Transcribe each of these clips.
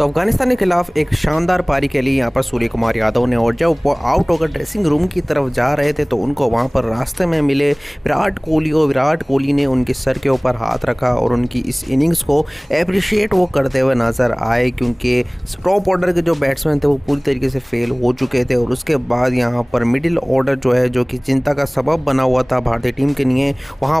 तो अफ़गानिस्तान के खिलाफ एक शानदार पारी के लिए यहाँ पर सूर्य कुमार यादव ने और जब वो आउट होकर ड्रेसिंग रूम की तरफ़ जा रहे थे तो उनको वहाँ पर रास्ते में मिले। विराट कोहली और विराट कोहली ने उनके सर के ऊपर हाथ रखा और उनकी इस इनिंग्स को अप्रिशिएट वो करते हुए नज़र आए, क्योंकि टॉप ऑर्डर के जो बैट्समैन थे, वो पूरी तरीके से फेल हो चुके थे। और उसके बाद यहाँ पर मिडिल ऑर्डर जो है, जो कि चिंता का सबब बना हुआ था भारतीय टीम के लिए, वहाँ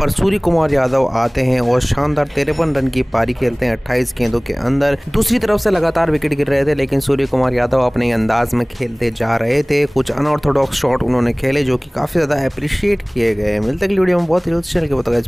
पर सूर्य कुमार यादव आते हैं और शानदार तिरपन रन की पारी खेलते हैं अट्ठाईस गेंदों के अंदर। दूसरी तरफ़ से लगातार विकेट गिर रहे थे, लेकिन सूर्य कुमार यादव अपने अंदाज में खेलते जा रहे थे। कुछ अनऑर्थोडॉक्स शॉट उन्होंने खेले, जो कि काफ़ी ज़्यादा अप्रिशिएट किए गए मिलते अगली वीडियो में, बहुत ही चल के बताया